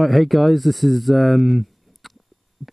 Right, hey guys, this is um,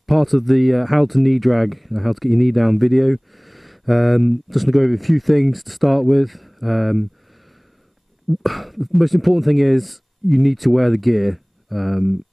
part of the uh, how to knee drag, uh, how to get your knee down video. Um, just going to go over a few things to start with. Um, the most important thing is you need to wear the gear. Um,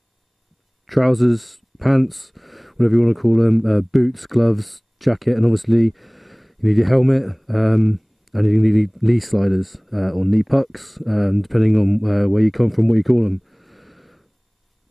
trousers, pants, whatever you want to call them, uh, boots, gloves, jacket, and obviously you need your helmet um, and you need knee sliders uh, or knee pucks, um, depending on uh, where you come from, what you call them.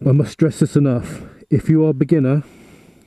I must stress this enough. If you are a beginner,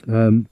um,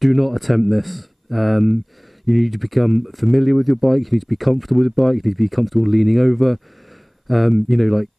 do not attempt this. Um, you need to become familiar with your bike. You need to be comfortable with the bike. You need to be comfortable leaning over. Um, you know, like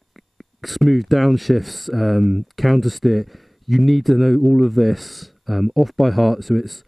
smooth downshifts, um, counter steer. You need to know all of this um, off by heart, so it's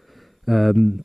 um,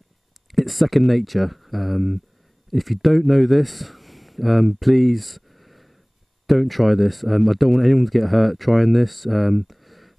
it's second nature. Um, if you don't know this, please don't try this. Um, I don't want anyone to get hurt trying this. Um,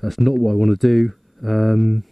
that's not what I want to do. Um,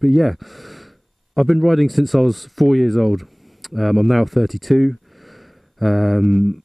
but yeah, I've been riding since I was four years old. Um, I'm now 32. Um,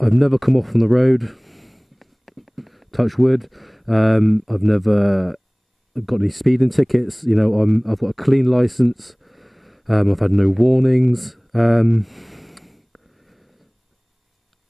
I've never come off on the road. Touch wood. Um, I've never got any speeding tickets. You know, I'm I've got a clean license. I've had no warnings.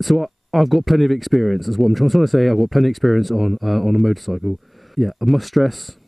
So I, I've got plenty of experience. Is what I'm trying to say. I've got plenty of experience on uh, on a motorcycle. Yeah, I must stress.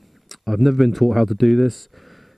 I've never been taught how to do this.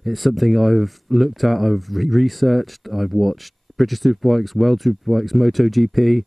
It's something I've looked at. I've re- researched. I've watched British Superbikes, World Superbikes, MotoGP.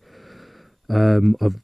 Um, I've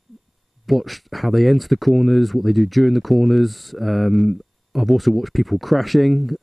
watched how they enter the corners, what they do during the corners. Um, I've also watched people crashing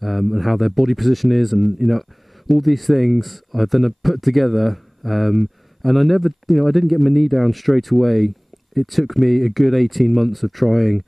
um, and how their body position is, and you know all these things I've then put together. Um, and I never, you know, I didn't get my knee down straight away. It took me a good eighteen months of trying.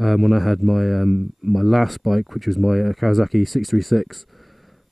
Um, when I had my um, my last bike, which was my uh, Kawasaki 636.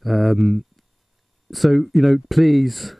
Um, so you know, please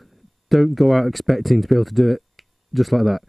don't go out expecting to be able to do it just like that.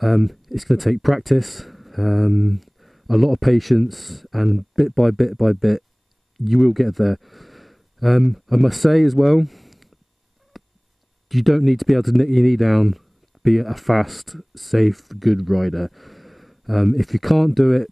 Um, it's going to take practice, um, a lot of patience, and bit by bit by bit, you will get there. Um, I must say as well, you don't need to be able to knit your knee down, be a fast, safe, good rider. Um, if you can't do it,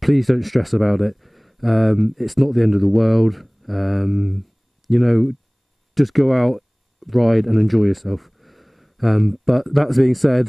please don't stress about it. Um, it's not the end of the world. Um, you know, just go out, ride, and enjoy yourself. Um, but that being said,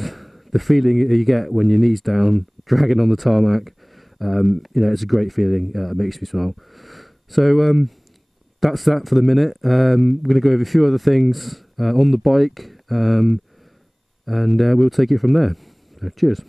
the feeling you get when your knees down, dragging on the tarmac, um, you know, it's a great feeling. Uh, it makes me smile. So um, that's that for the minute. Um, we're going to go over a few other things uh, on the bike, um, and uh, we'll take it from there. So, cheers.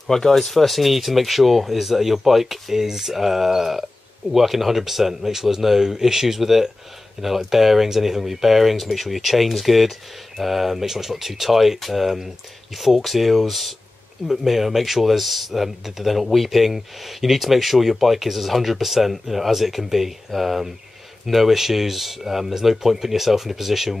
Right, guys. First thing you need to make sure is that your bike is uh, working 100%. Make sure there's no issues with it. You know, like bearings, anything with your bearings. Make sure your chain's good. Uh, make sure it's not too tight. Um, your fork seals. You know, make sure there's um, they're not weeping. You need to make sure your bike is as 100% you know, as it can be. Um, no issues. Um, there's no point putting yourself in a position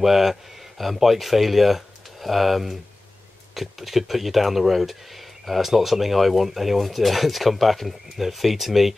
where um, bike failure um, could could put you down the road. Uh, it's not something I want anyone to, to come back and you know, feed to me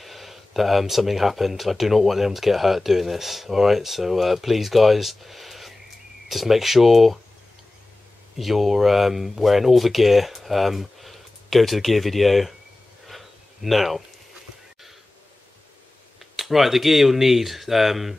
that um, something happened. I do not want anyone to get hurt doing this. All right, so uh, please, guys, just make sure you're um, wearing all the gear. Um, go to the gear video now. Right, the gear you'll need um,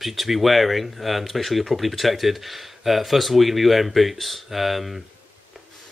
to be wearing um, to make sure you're properly protected. Uh, first of all, you're going to be wearing boots. Um,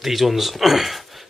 these ones.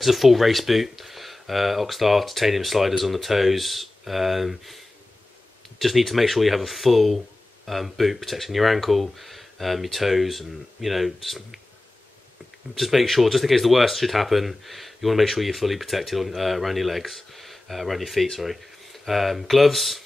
It's a full race boot, uh, Oxtar titanium sliders on the toes. Um, just need to make sure you have a full um, boot protecting your ankle, um, your toes, and you know just just make sure, just in case the worst should happen, you want to make sure you're fully protected on, uh, around your legs, uh, around your feet. Sorry. Um, gloves.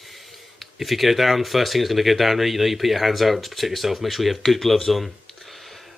If you go down, first thing is going to go down. You know, you put your hands out to protect yourself. Make sure you have good gloves on.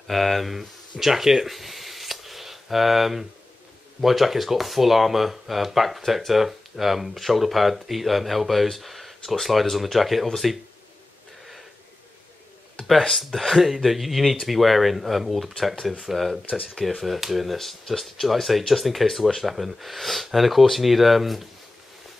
Um, jacket. Um, my jacket's got full armor, uh, back protector, um, shoulder pad, um, elbows. It's got sliders on the jacket. Obviously, best you need to be wearing um, all the protective uh, protective gear for doing this. Just like I say, just in case the worst should happen. And of course, you need um,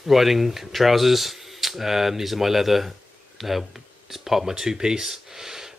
riding trousers. Um, these are my leather. Uh, it's part of my two piece.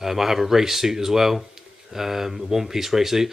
Um, I have a race suit as well, a one piece race suit.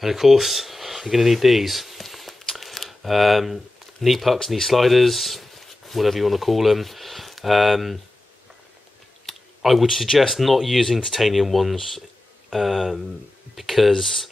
And of course, you're going to need these um, knee pucks, knee sliders, whatever you want to call them. I would suggest not using titanium ones um, because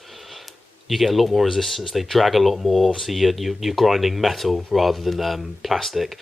you get a lot more resistance. They drag a lot more. Obviously, you're, you're, you're grinding metal rather than um, plastic.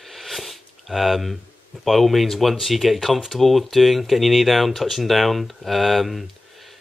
Um, by all means, once you get comfortable doing getting your knee down, touching down, um,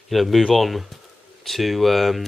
you know, move on to um,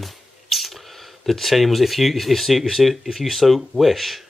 the titanium ones if you if you if you, if you so wish.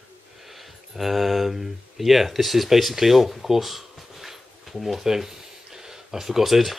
Um, yeah, this is basically all. Of course, one more thing I forgot it.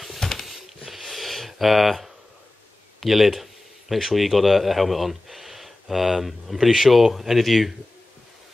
Uh, your lid. Make sure you got a, a helmet on. Um, I'm pretty sure any of you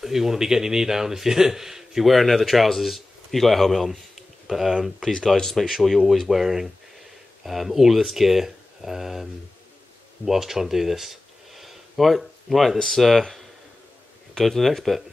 who want to be getting your knee down, if you if you're wearing leather trousers, you got a helmet on. But um, please, guys, just make sure you're always wearing um, all of this gear um, whilst trying to do this. All right, right. Let's uh, go to the next bit.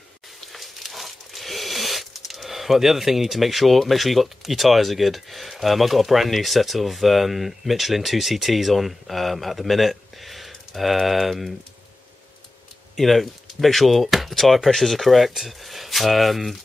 Right, the other thing you need to make sure make sure you got your tyres are good. Um, I've got a brand new set of um, Michelin two CTs on um, at the minute. Um, you know, make sure the tyre pressures are correct. Um,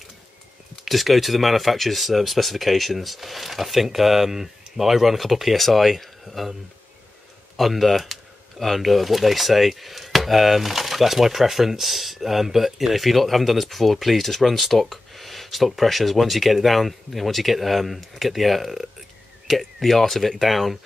just go to the manufacturer's uh, specifications. I think um, I run a couple of psi under under what they say. that's my preference. but you know, if you not haven't done this before, please just run stock stock pressures. Once you get it down, you know, once you get um, get the uh, get the art of it down,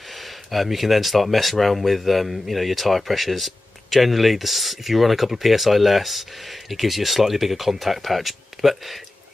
um, you can then start messing around with um, you know your tire pressures. Generally, this, if you run a couple of psi less, it gives you a slightly bigger contact patch. But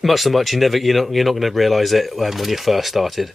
much so much, you never you're not you're not going to realise it um, when you first started.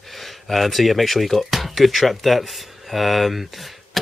Um, so yeah, make sure you've got good trap depth. Um,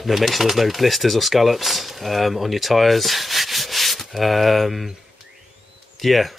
you know, make sure there's no blisters or scallops on your tyres. yeah,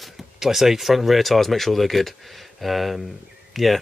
like I say, front and rear tyres, make sure they're good. Um, yeah.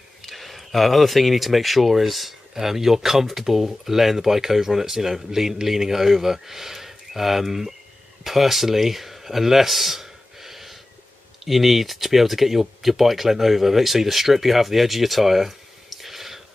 Uh, other thing you need to make sure is um, you're comfortable laying the bike over on its, you know, lean, leaning it over. Um, personally, unless you need to be able to get your, your bike lent over, so the strip you have the edge of your tyre.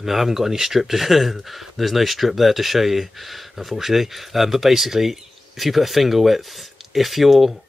I mean, I haven't got any strip. To, there's no strip there to show you, unfortunately. Um, but basically, if you put a finger width, if you're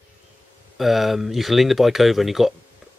um, you can lean the bike over and you've got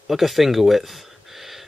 like a finger width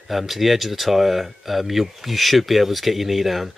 um, to the edge of the tyre, um, you you should be able to get your knee down.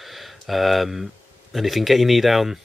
Um, and if you can get your knee down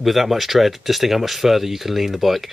with that much tread, just think how much further you can lean the bike.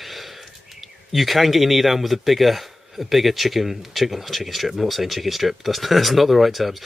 You can get your knee down with a bigger a bigger chicken chicken chicken strip. I'm not saying chicken strip. That's that's not the right terms.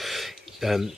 Um,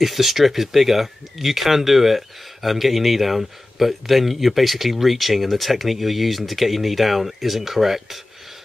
if the strip is bigger, you can do it, um, get your knee down, but then you're basically reaching, and the technique you're using to get your knee down isn't correct.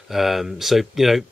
Um, so you know,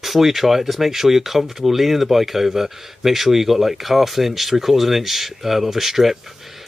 before you try it, just make sure you're comfortable leaning the bike over. Make sure you've got like half an inch, three quarters of an inch um, of a strip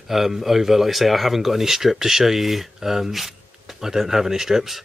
um, over. Like I say, I haven't got any strip to show you. Um, I don't have any strips.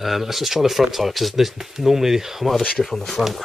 Um, let's just try the front tire because normally I might have a strip on the front.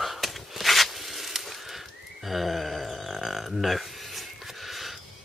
Uh, no.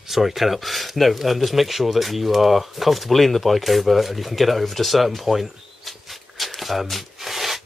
Sorry, cannot. No, um, just make sure that you are comfortable leaning the bike over and you can get it over to a certain point um,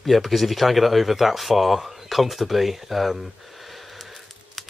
yeah, because if you can't get it over that far comfortably, um,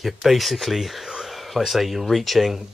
you're basically, like I say, you're reaching,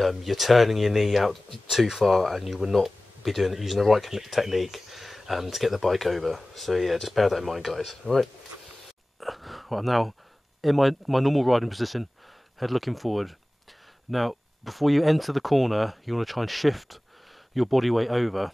um, you're turning your knee out too far, and you will not be doing it using the right technique um, to get the bike over. So yeah, just bear that in mind, guys. All right. Well, now in my my normal riding position, head looking forward. Now, before you enter the corner, you want to try and shift your body weight over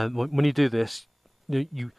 when you do this, you, you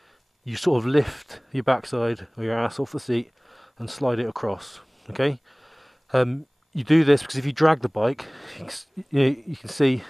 you sort of lift your backside or your ass off the seat and slide it across. Okay. Um, you do this because if you drag the bike, you, know, you can see you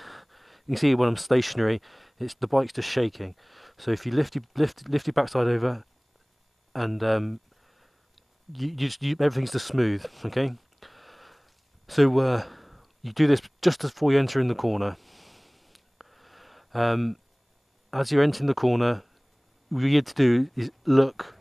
can see when I'm stationary, it's the bike's just shaking. So if you lift your lift lift your backside over, and um, you, you, you everything's just smooth. Okay. So uh, you do this just before you enter in the corner. Um, as you're entering the corner, what you need to do is look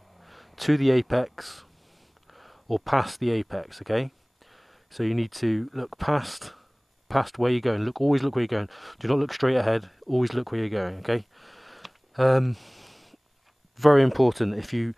to the apex or past the apex, okay? So you need to look past past where you're going. Look always look where you're going. Do not look straight ahead. Always look where you're going, okay? Um, very important if you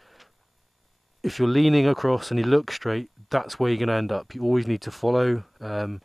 if you're leaning across and you look straight, that's where you're going to end up. You always need to follow um,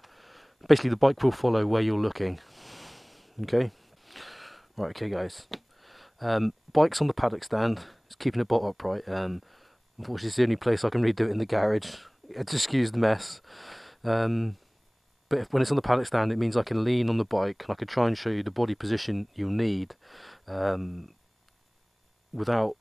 basically the bike will follow where you're looking. Okay. Right. Okay, guys. Um, bikes on the paddock stand. It's keeping it bot upright. Um, unfortunately, it's the only place I can really do it in the garage. Just excuse the mess. Um, but if, when it's on the paddock stand, it means I can lean on the bike and I can try and show you the body position you'll need um, without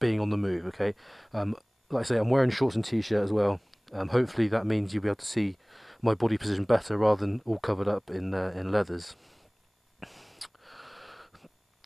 being on the move. Okay. Um, like I say, I'm wearing shorts and t-shirt as well. Um, hopefully, that means you'll be able to see my body position better rather than all covered up in uh, in leathers.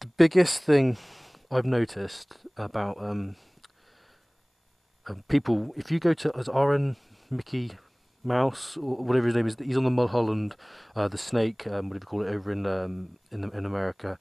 The biggest thing I've noticed about um, um, people, if you go to as RN Mickey Mouse or whatever his name is, he's on the Mulholland, uh, the snake, um, whatever you call it over in um, in in America,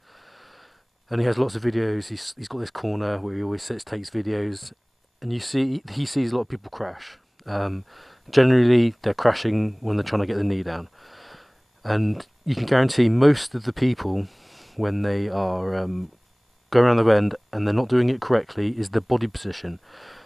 and he has lots of videos. He's he's got this corner where he always sits, takes videos, and you see he sees a lot of people crash. Um, generally, they're crashing when they're trying to get the knee down, and you can guarantee most of the people when they are um, going around the bend and they're not doing it correctly is the body position.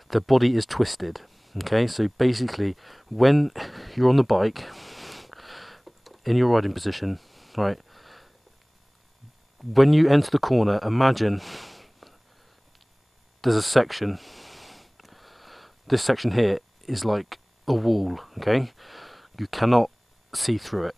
The body is twisted. Okay, so basically, when you're on the bike in your riding position, right, when you enter the corner, imagine there's a section. This section here is like a wall, okay? You cannot see through it,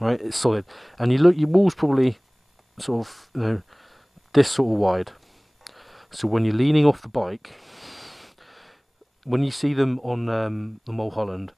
right? It's solid. And you look, your wall's probably sort of, you know, this sort of wide. So when you're leaning off the bike, when you see them on um, the Mulholland,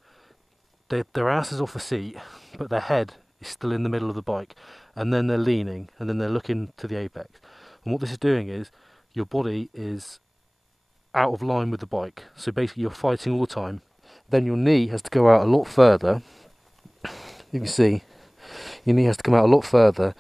their, their ass is off the seat, but their head is still in the middle of the bike. And then they're leaning, and then they're looking to the apex. And what this is doing is, your body is out of line with the bike. So basically, you're fighting all the time. Then your knee has to go out a lot further. You can see, your knee has to come out a lot further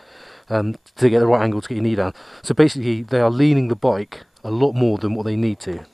um, to get the right angle to get your knee down. So basically, they are leaning the bike a lot more than what they need to.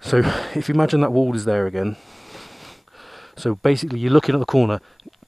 So if you imagine that wall is there again, so basically you're looking at the corner,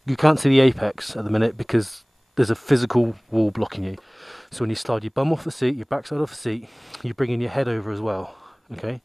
you can't see the apex at the minute because there's a physical wall blocking you. So when you slide your bum off the seat, your backside off the seat, you're bringing your head over as well. Okay,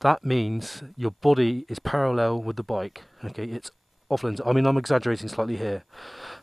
that means your body is parallel with the bike. Okay, it's off lens. I mean, I'm exaggerating slightly here,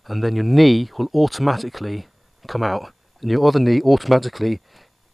and then your knee will automatically come out, and your other knee automatically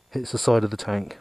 hits the side of the tank.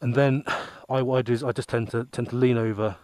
And then I what I do is I just tend to tend to lean over,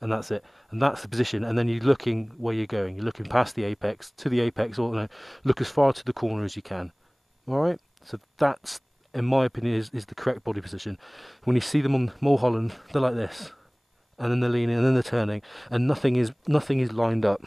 and that's it. And that's the position. And then you're looking where you're going. You're looking past the apex to the apex, or know, look as far to the corner as you can. All right. So that's, in my opinion, is, is the correct body position. When you see them on Mulholland, they're like this, and then they're leaning, and then they're turning, and nothing is nothing is lined up.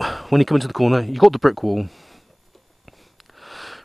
When you come into the corner, you've got the brick wall.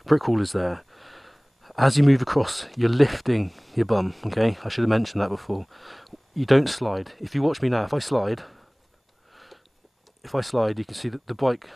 Brick wall is there as you move across, you're lifting your bum. Okay, I should have mentioned that before. You don't slide. If you watch me now, if I slide, if I slide, you can see that the bike,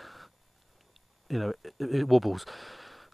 you know, it, it wobbles.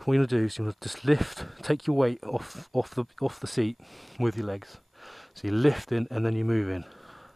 What you're gonna do is you're gonna just lift, take your weight off off the off the seat with your legs. So you're lifting and then you're moving,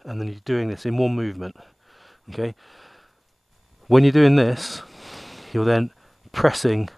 and then you're doing this in one movement. Okay. When you're doing this, you're then pressing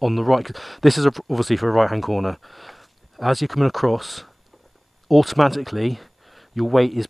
on the right. This is obviously for a right hand corner. As you're coming across, automatically your weight is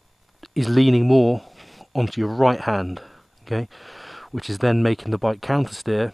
is leaning more onto your right hand, okay, which is then making the bike counter steer,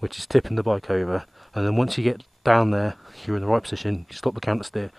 which is tipping the bike over. And then once you get down there, you're in the right position. You stop the counter steer,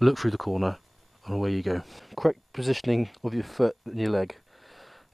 look through the corner, and away you go. Correct positioning of your foot and your leg.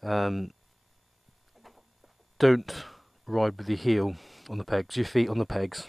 Um, don't ride with your heel on the pegs, your feet on the pegs,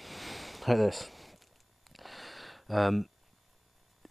like this. Um,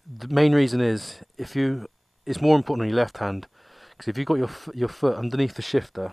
the main reason is if you, it's more important on your left hand, because if you've got your your foot underneath the shifter,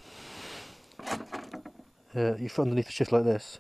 uh, your foot underneath the shift like this,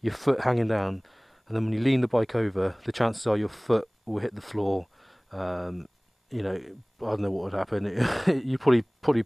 your foot hanging down, and then when you lean the bike over, the chances are your foot will hit the floor. Um, you know, I don't know what would happen. you probably probably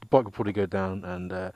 the bike would probably go down and. Uh,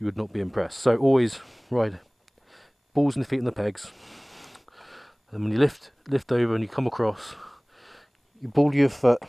you would not be impressed. So always ride balls in the feet and the pegs. And when you lift lift over and you come across, your ball of your foot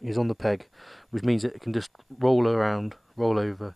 is on the peg, which means it can just roll around, roll over,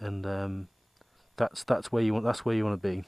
and um, that's that's where you want that's where you want to be.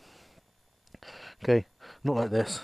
Okay, not like this.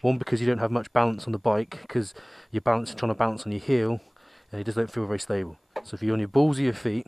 One because you don't have much balance on the bike because you're balancing trying to balance on your heel. and it just don't feel very stable. So if you're on your balls of your feet,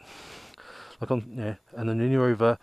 like on yeah, and then when you're over,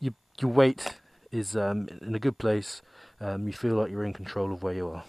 your your weight is um, in a good place. Um, you feel like you're in control of where you are.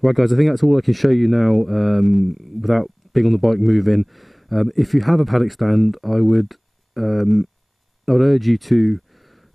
Right, guys, I think that's all I can show you now um, without being on the bike moving. Um, if you have a paddock stand, I would um, I would urge you to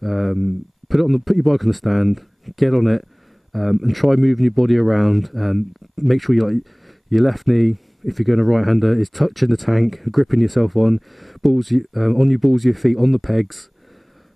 um, put it on the put your bike on the stand, get on it, um, and try moving your body around. Um, make sure you like your left knee, if you're going a right hander, is touching the tank, gripping yourself on, balls um, on your balls, your feet on the pegs,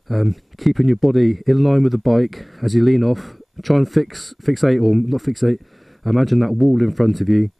um, keeping your body in line with the bike as you lean off. Try and fix fixate or not fixate. Imagine that wall in front of you,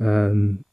um,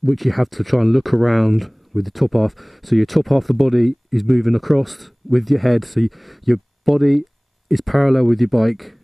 which you have to try and look around with the top half. So your top half the body is moving across with your head. So you, your body is parallel with your bike,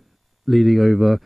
leaning over,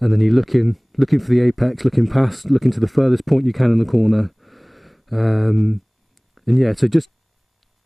and then you're looking looking for the apex, looking past, looking to the furthest point you can in the corner. Um, and yeah, so just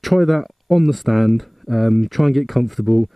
try that on the stand. Um, try and get comfortable,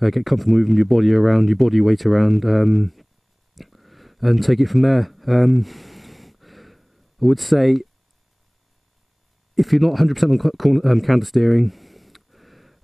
uh, get comfortable moving your body around, your body weight around, um, and take it from there. Um, I would say if you're not 100% on um, counter steering,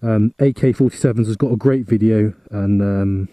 um, AK47s has got a great video and um,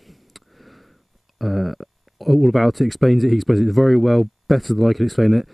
uh, all about it, explains it. He explains it very well, better than I can explain it.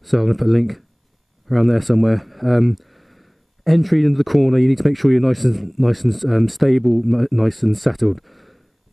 So I'm going to put a link around there somewhere. Um, entry into the corner, you need to make sure you're nice and nice and um, stable, nice and settled.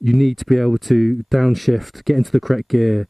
You need to be able to downshift, get into the correct gear,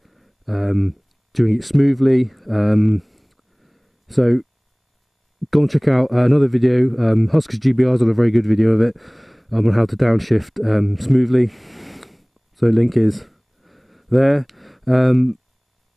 um, doing it smoothly. Um, so go and check out uh, another video. Um, Huskers GBR's on a very good video of it um, on how to downshift um, smoothly. So link is there. Um,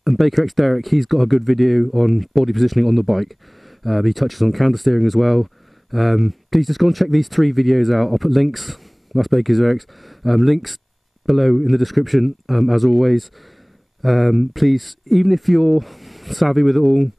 and Baker X Derek, he's got a good video on body positioning on the bike. Uh, he touches on counter steering as well. Um, please just go and check these three videos out. I'll put links, that's Baker X Derek's, um, links below in the description um, as always. Um, please, even if you're savvy with it all,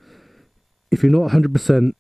if you're not 100%,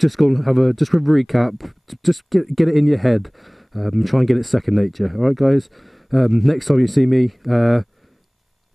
just go and have a just a recap, just get get it in your head, um, try and get it second nature. All right, guys. Um, next time you see me, uh,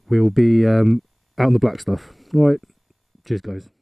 we'll be um, out on the black stuff. All right. Cheers, guys.